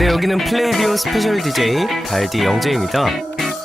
네, 여기는 플레이디오 스페셜 DJ 발디 영재입니다.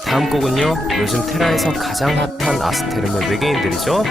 다음 곡은요, 요즘 테라에서 가장 핫한 아스테르의 외계인들이죠.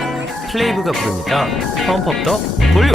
플레이브가 부릅니다. 펌프업 더 볼륨!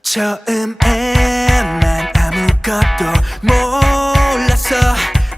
처음에만 아무것도 몰랐어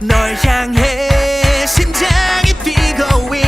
널 향해 심장이 뛰고 있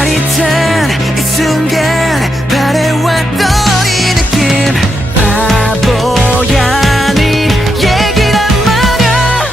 짜릿한 이 순간 바래왔던 이 느낌. 바보야 네 얘기란 말야.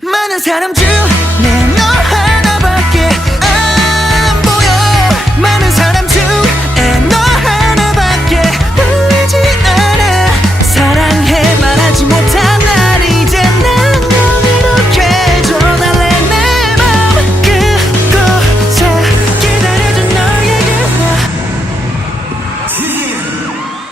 많은 사람 중에 너 하나